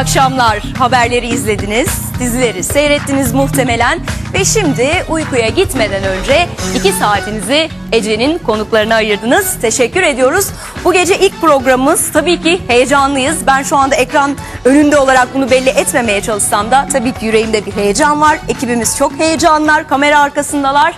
akşamlar. Haberleri izlediniz, dizileri seyrettiniz muhtemelen ve şimdi uykuya gitmeden önce iki saatinizi Ece'nin konuklarına ayırdınız. Teşekkür ediyoruz. Bu gece ilk programımız tabii ki heyecanlıyız. Ben şu anda ekran önünde olarak bunu belli etmemeye çalışsam da tabii ki yüreğimde bir heyecan var. Ekibimiz çok heyecanlar, kamera arkasındalar.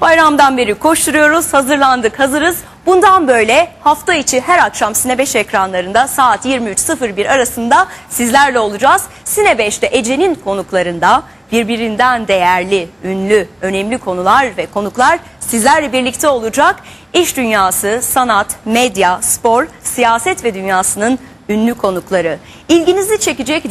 Bayramdan beri koşturuyoruz, hazırlandık, hazırız. Bundan böyle hafta içi her akşam Sine 5 ekranlarında saat 23.01 arasında sizlerle olacağız. Sine 5'te Ece'nin konuklarında birbirinden değerli, ünlü, önemli konular ve konuklar sizlerle birlikte olacak. İş dünyası, sanat, medya, spor, siyaset ve dünyasının ünlü konukları. İlginizi çekecek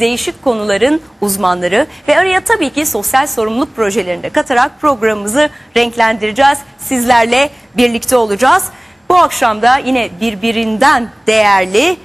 değişik konuların uzmanları ve araya tabii ki sosyal sorumluluk projelerini de katarak programımızı renklendireceğiz. Sizlerle birlikte olacağız. Bu akşam da yine birbirinden değerli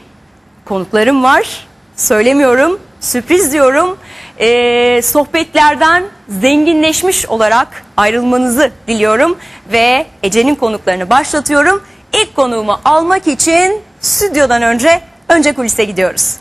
konuklarım var. Söylemiyorum, sürpriz diyorum. Ee, sohbetlerden zenginleşmiş olarak ayrılmanızı diliyorum ve Ece'nin konuklarını başlatıyorum. İlk konuğumu almak için stüdyodan önce önce kulise gidiyoruz.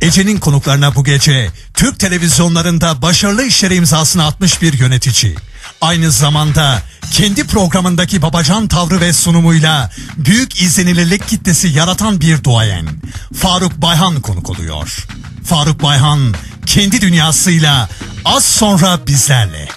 Ece'nin konuklarına bu gece Türk televizyonlarında başarılı işlere imzasını atmış bir yönetici. Aynı zamanda kendi programındaki babacan tavrı ve sunumuyla büyük izlenilirlik kitlesi yaratan bir duayen. Faruk Bayhan konuk oluyor. Faruk Bayhan kendi dünyasıyla az sonra bizlerle.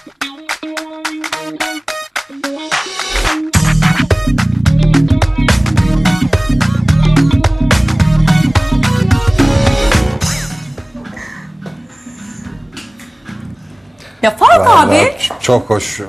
Ya Faruk abi Vallahi Çok hoş. Ee,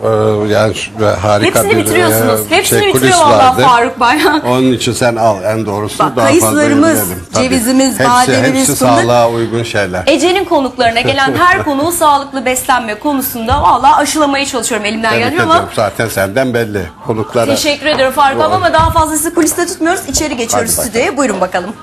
yani harika hepsini bir bitiriyorsunuz. e, Hepsini şey, bitiriyor vardı. Faruk Bayhan. Onun için sen al en doğrusu. Bak, daha fazla kayısılarımız, cevizimiz, hepsi, bademimiz, Hepsi fındık. sağlığa uygun şeyler. Ece'nin konuklarına gelen her konu sağlıklı beslenme konusunda vallahi aşılamaya çalışıyorum elimden geldiği ederim. ama Zaten senden belli. Konuklara. teşekkür ediyorum Faruk abi ama daha fazla sizi kuliste tutmuyoruz. İçeri geçiyoruz Hadi bakalım. stüdyoya. Buyurun bakalım.